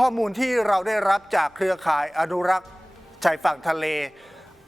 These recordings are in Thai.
ข้อมูลที่เราได้รับจากเครือข่ายอนุรักษ์ชายฝั่งทะเล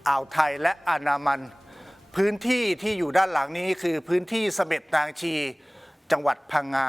อ่าวไทยและอานามัน พื้นที่ที่อยู่ด้านหลังนี้คือพื้นที่เสม็ดนางชี จังหวัดพังงา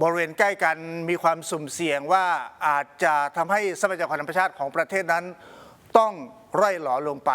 บริเวณใกล้กันมีความสุ่มเสี่ยงว่าอาจจะทำให้ทรัพยากรธรรมชาติของประเทศนั้น ต้องร่อยหลอลงไป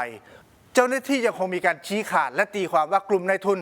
เจ้าหน้าที่ยังคงมีการชี้ขาดและตีความว่ากลุ่มนายทุน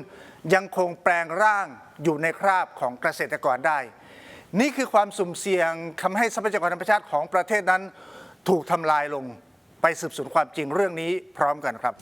ยังคงแปลงร่างอยู่ในคราบของเกษตรกรได้ นี่คือความสุ่มเสี่ยงทำให้ทรัพยากรธรรมชาติของประเทศนั้น ถูกทำลายลงไปสืบสวนความจริงเรื่องนี้พร้อมกันครับ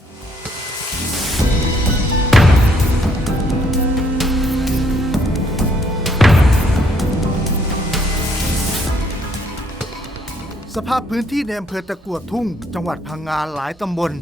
สภาพพื้นที่ในอำเภอตะกัวทุ่ง จังหวัดพังงาหลายตำบล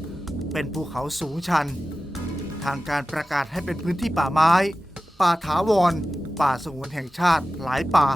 เป็นภูเขาสูงชัน ทางการประกาศให้เป็นพื้นที่ป่าไม้ ป่าถาวร ป่าสงวนแห่งชาติหลายป่า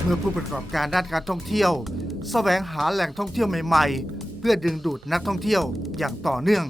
เมื่อผู้ประกอบการด้านการท่องเที่ยวแสวงหาแหล่งท่องเที่ยวใหม่ๆ เพื่อดึงดูดนักท่องเที่ยวอย่างต่อเนื่อง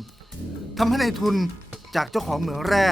ทำให้ในทุนจากเจ้าของเหมืองแร่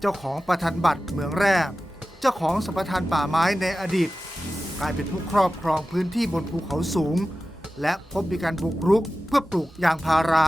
เจ้าของประธานบัตรเหมืองแร่ เจ้าของสัมปทานป่าไม้ในอดีต กลายเป็นผู้ครอบครองพื้นที่บนภูเขาสูง และพบมีการบุกรุกเพื่อปลูกยางพารา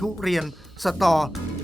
ทุเรียน สตอ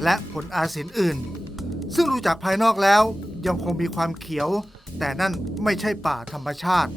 และผลอาศินอื่น ซึ่งดูจากภายนอกแล้วยังคงมีความเขียว แต่นั่นไม่ใช่ป่าธรรมชาติ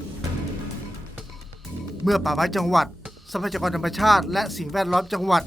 เมื่อป่าไม้จังหวัดทรัพยากรธรรมชาติ และสิ่งแวดล้อมจังหวัด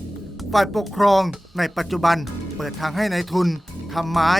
ฝ่ายปกครองในปัจจุบันเปิดทางให้ในายทุนทำไม้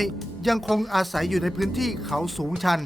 ยังคงอาศัยอยู่ในพื้นที่เขาสูงชัน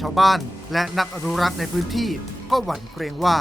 ชาวบ้านและนักอนุรักษ์ในพื้นที่ก็หวั่นเกรงว่า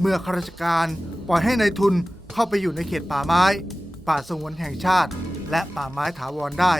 เมื่อข้าราชการปล่อยให้ในายทุนเข้าไปอยู่ในเขตป่าไม้ ป่าสงวนแห่งชาติ และป่าไม้ถาวรได้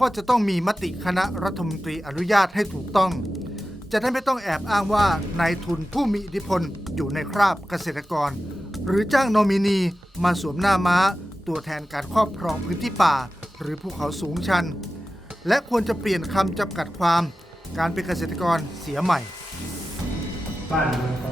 ก็จะต้องมีมติคณะรัฐมนตรีอนุญาตให้ถูกต้อง จะได้ไม่ต้องแอบอ้างว่านายทุนผู้มีอิทธิพลอยู่ในคราบเกษตรกร หรือจ้างโนมินีมาสวมหน้าม้า ตัวแทนการครอบครองพื้นที่ป่า หรือภูเขาสูงชัน และควรจะเปลี่ยนคำจำกัดความ การเป็นเกษตรกรเสียใหม่ บ้านเมืองเขา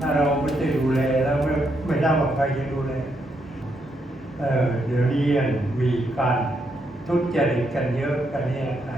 ถ้าเราไม่ได้ดูแลแล้วไม่ไม่ได้ว่าใครจะดูแลเออเดี๋ยวนี้มีการทุจริตกันเยอะกันเนี่ยใคร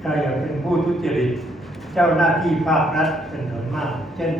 ใครอยากเป็นผู้ทุจริต เจ้าหน้าที่ภาครัฐเป็นส่วนมาก เช่น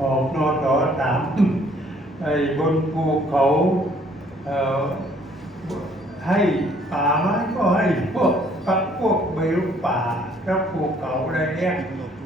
ออกนอตอสามไอ้บนภูเขาเอ่อให้ป่าไม้ก็ให้พวกพักพวกใบรุกป่าแล้วภูเขาอะไรเนี้ย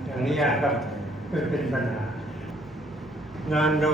อย่างนี้ครับเป็นปัญหา งานเรา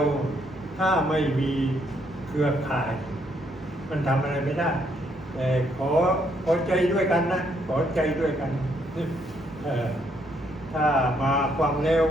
ถ้าไม่มีเครือข่าย มันทำอะไรไม่ได้ แต่ขอขอใจด้วยกันนะ ขอใจด้วยกันเออถ้ามาฟังแล้ว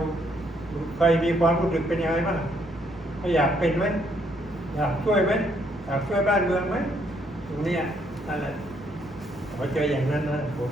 ใครมีความรู้สึกเป็นยังไงบ้างอยากเป็นไหมอยากช่วยไหมอยากช่วยบ้านเมืองไหมตรงนี้ยนั่นแหละขอใจอย่างนั้นนะผม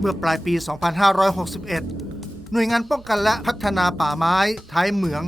เมื่อปลายปี 2561 หน่วยงานป้องกันและพัฒนาป่าไม้ท้ายเหมือง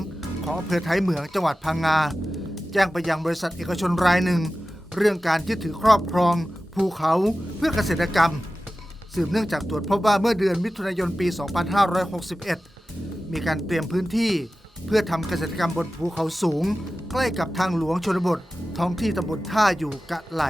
ของอำเภอท้ายเหมืองจังหวัดพังงา แจ้งไปยังบริษัทเอกชนรายหนึ่ง เรื่องการยึดถือครอบครอง ภูเขาเพื่อเกษตรกรรม สืบเนื่องจากตรวจพบว่าเมื่อเดือนมิถุนายนปี 2561 มีการเตรียมพื้นที่เพื่อทำเกษตรกรรมบนภูเขาสูง ใกล้กับทางหลวงชนบท ท้องที่ตำบลท่าอยู่กะไหล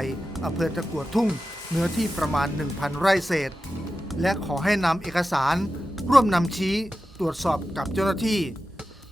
อำเภอตะกัวทุ่ง เนื้อที่ประมาณ 1,000 ไร่เศษ และขอให้นำเอกสาร ร่วมนำชี้ตรวจสอบกับเจ้าหน้าที่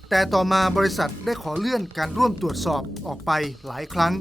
แต่ต่อมาบริษัทได้ขอเลื่อนการร่วมตรวจสอบออกไปหลายครั้ง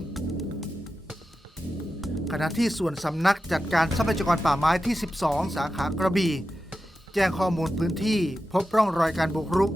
ขณะที่ส่วนสำนักจัดการทรัพยากรป่าไม้ที่ 12 สาขากระบี่แจ้งข้อมูลพื้นที่พบร่องรอยการบุกรุก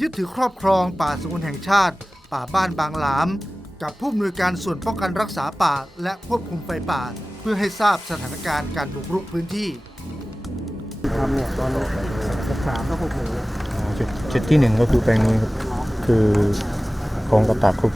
ยึดถือครอบครองป่าสงวนแห่งชาติ ป่าบ้านบางหลาม กับผู้อำนวยการส่วนป้องกันรักษาป่า และควบคุมไฟป่า เพื่อให้ทราบสถานการณ์การบุกรุกพื้นที่ ทำเนี่ยตอนสักสามก็หกหนึ่งจุดจุดที่หนึ่งก็คือแปลงนี้ครับคือของกับตากคุบ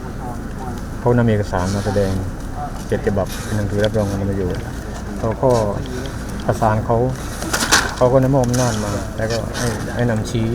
เขานำเอกสารมาแสดงเจ็ดฉบับเป็นหนังสือรับรองการประโยชน์เขาก็ประสานเขาเขาก็นำมอบอำนาจมา แล้วก็ให้ให้นำชี้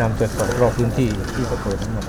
นำตรวจสอบรอบพื้นที่ที่ปรากฏทั้งหมด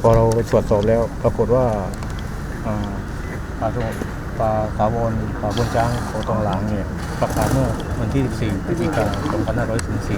พอเราไปตรวจสอบแล้วปรากฏว่าอ่า ป่าตาสาวรป่าบนจ้างของตองหลางเนี่ยประกาศเมื่อวันที่ 14พฤศจิกายน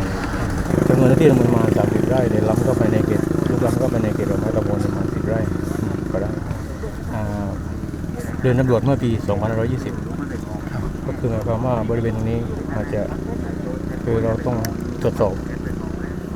2514จำนวนที่ลงมาสามสิบไร่เดี๋ยวล้ำเข้าไปในเขตลูกล้ำเข้าไปในเขตดอกไม้ตะบนประมาณสิบไร่ก็ได้เดินตำรวจเมื่อปี 2520 ก็คือหมายความว่าบริเวณตรงนี้อาจจะคือเราต้องตรวจสอบ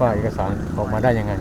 ว่าเอกสารออกมาได้ยังไง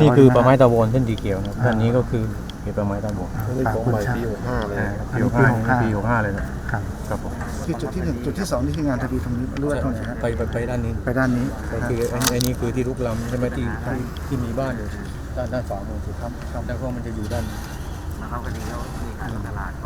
นี่คือป่าไม้ตะวอนเส้นสีเขียวนะด้านนี้ก็คือ เขตป่าไม้ตะวอนนี่ของใหม่ปี65เลยปีหกห้าปีหกห้าเลยนะครับครับผมที่จุดที่หนึ่งจุดที่สองนี่คืองานทวีตรงนี้หรือว่าตรงไหนครับไปไปไปด้านนี้ไปด้านนี้ก็คืออันอันนี้คือที่ลุกล้ำใช่ไหมที่ที่ที่มีบ้านอยู่ด้านด้านฝามือสุดครับแล้วก็มันจะอยู่ด้าน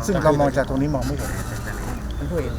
ซึ่งเรามองจากตรงนี้มองไม่เห็นมันก็เห็น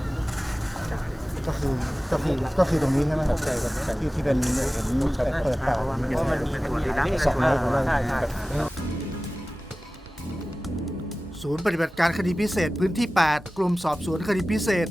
ก็คือก็คือก็คือตรงนี้ใช่ไหมครับใช่ครับใช่ที่ที่เป็นเห็นเปิดเปล่าสองนิ้วของเรา ศูนย์ปฏิบัติการคดีพิเศษพื้นที่ 8 กลุ่มสอบสวนคดีพิเศษ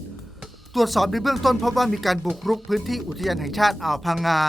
ตรวจสอบในเบื้องต้นพบว่ามีการบุกรุกพื้นที่อุทยานแห่งชาติอ่าวพังงา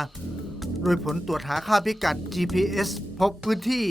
โดยผลตรวจหาค่าพิกัด GPS พบพื้นที่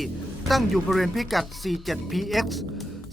ตั้งอยู่บริเวณพิกัด 47px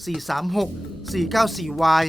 436 494y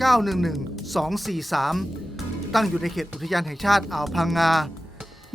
911 243 ตั้งอยู่ในเขตอุทยานแห่งชาติอ่าวพังงา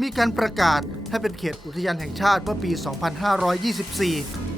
มีการประกาศให้เป็นเขตอุทยานแห่งชาติเมื่อปี 2524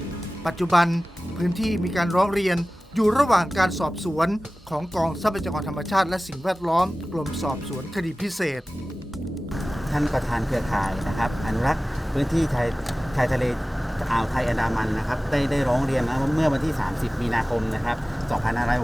ปัจจุบันพื้นที่มีการร้องเรียนอยู่ระหว่างการสอบสวนของกองทรัพยากรธรรมชาติ และสิ่งแวดล้อมกรมสอบสวนคดีพิเศษ ท่านประธานเครือข่ายนะครับอนุรักษ์พื้นที่ชายชายทะเลอ่าวไทยอันดามันนะครับได้ได้ร้องเรียนมาเมื่อวันที่ 30 มีนาคมนะครับ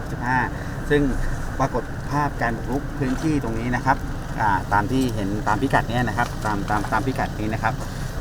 2565 ซึ่งปรากฏภาพการบุกรุกพื้นที่ตรงนี้นะครับตามที่เห็นตามพิกัดนี้นะครับตามตามตามพิกัดนี้นะครับ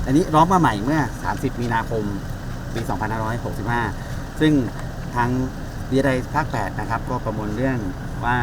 อันนี้ร้องมาใหม่เมื่อ 30 มีนาคม ปี 2565 ซึ่งทางดีไดภาค 8 นะครับ ก็ประมวลเรื่องว่า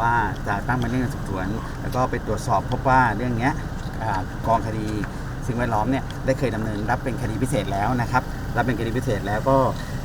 ว่าจะตั้งเป็นเรื่องสืบสวน แล้วก็ไปตรวจสอบพบว่าเรื่องเนี้ยอ่ากองคดีสิ่งแวดล้อมเนี่ยได้เคยดำเนินรับเป็นคดีพิเศษแล้วนะครับรับเป็นคดีพิเศษแล้วก็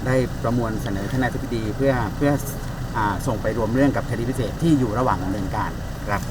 ได้ประมวลเสนอท่านนายอธิบดีเพื่อเพื่ออาส่งไปรวมเรื่องกับคดีพิเศษที่อยู่ระหว่างดำเนินการครับ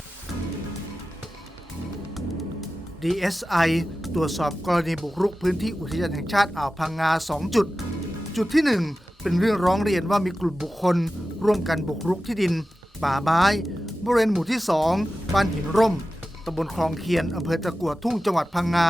DSI ตรวจสอบกรณีบุกรุกพื้นที่อุทยานแห่งชาติอ่าวพังงา 2 จุด จุดที่ 1 เป็นเรื่องร้องเรียนว่ามีกลุ่มบุคคล ร่วมกันบุกรุกที่ดิน ป่าไม้บริเวณหมู่ที่ 2 บ้านหินร่มตำบลคลองเคียนอำเภอตะกัวทุ่งจังหวัดพังงา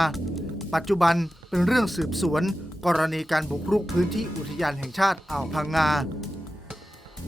ปัจจุบันเป็นเรื่องสืบสวน กรณีการบุกรุกพื้นที่อุทยานแห่งชาติอ่าวพังงา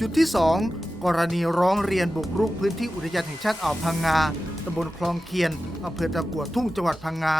จุดที่ 2 กรณีร้องเรียนบุกรุกพื้นที่อุทยานแห่งชาติอ่าวพังงา ตำบลคลองเคียนอำเภอตะกัวทุ่งจังหวัดพังงา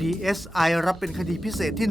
DSI รับเป็นคดีพิเศษที่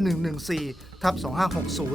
114ทับ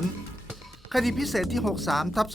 2560 คดีพิเศษที่ 63ทับ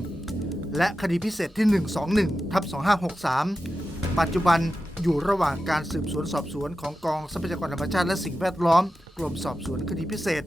2561 และคดีพิเศษที่ 121ทับ2563 ปัจจุบันอยู่ระหว่างการสืบสวนสอบสวนของกองทรัพยากรธรรมชาติและสิ่งแวดล้อม กรมสอบสวนคดีพิเศษ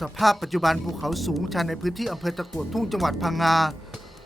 สภาพปัจจุบันภูเขาสูงชันในพื้นที่อำเภอตะกัวทุ่งจังหวัดพังงา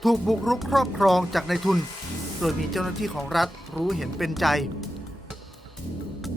ถูกบุกรุกครอบครองจากนายทุน โดยมีเจ้าหน้าที่ของรัฐรู้เห็นเป็นใจ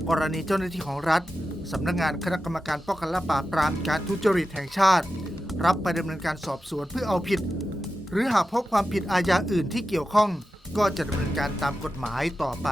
กรณีเจ้าหน้าที่ของรัฐสำนักงานคณะกรรมการป้องกันและปราบปรามการทุจริตแห่งชาติ รับไปดำเนินการสอบสวนเพื่อเอาผิด หรือหากพบความผิดอาญาอื่นที่เกี่ยวข้อง ก็จะดำเนินการตามกฎหมายต่อไป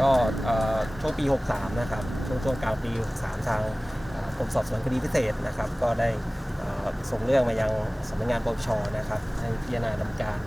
ก็เอ่อช่วงปี 63 นะครับ ช่วงช่วงกลางปี 63 ทางเอ่อกรมสอบสวนคดีพิเศษนะครับ ก็ได้เอ่อส่งเรื่องมายังสำนักงานปปชนะครับให้พิจารณาดำเนินการ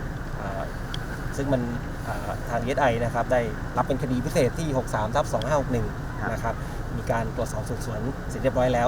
ซึ่งมันเอ่อทาง DSI นะครับได้รับเป็นคดีพิเศษที่ 63ทับ2561 นะครับมีการตรวจสอบสืบสวนเสร็จเรียบร้อยแล้ว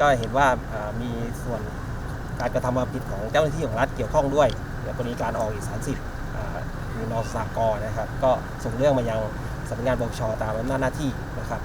ก็เห็นว่าเอ่อมีส่วนการกระทำความผิดของเจ้าหน้าที่ของรัฐเกี่ยวข้องด้วยและกรณีการออกเอกสารสิทธิ์อ่ามีนอสากรนะครับก็ส่งเรื่องมายังสำนักงานปปชตามอำนาจหน้าที่นะครับ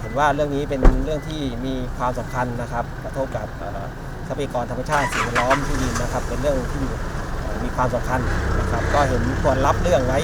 เห็นว่าเรื่องนี้เป็นเรื่องที่มีความสำคัญนะครับกระทบกับเอ่อทรัพยากรธรรมชาติสิ่งแวดล้อมที่ดินนะครับเป็นเรื่องที่เอ่อ มีความสำคัญนะครับ ก็เห็นควรรับเรื่องไว้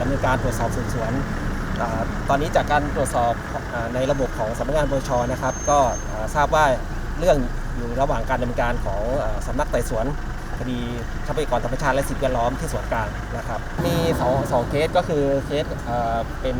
ดำเนินการตรวจสอบสืบสวน ตอนนี้จากการตรวจสอบในระบบของสำนักงานปปชนะครับ ก็ทราบว่าเรื่องอยู่ระหว่างการดำเนินการของสำนักไต่สวนคดีทรัพยากรธรรมชาติและสิ่งแวดล้อมที่ส่วนกลางนะครับ มีสองสองเคสก็คือเคสเป็น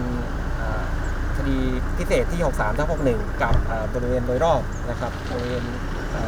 คดีพิเศษที่ 63ทับ61 กับอ่าบริเวณโดยรอบนะครับบริเวณเอ่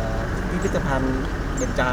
พิพิธภัณฑ์เบญจา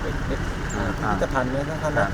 เป็นเป็นอ่า พิพิธภัณฑ์นะท่านนะ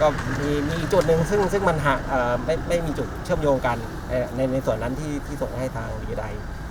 ก็มีมีอีกจุดหนึ่งซึ่งซึ่งมันหักเอ่อไม่ไม่มีจุดเชื่อมโยงกันเอ่อในในส่วนนั้นที่ที่ส่งให้ทางดีได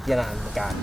พิจารณาดำเนินการ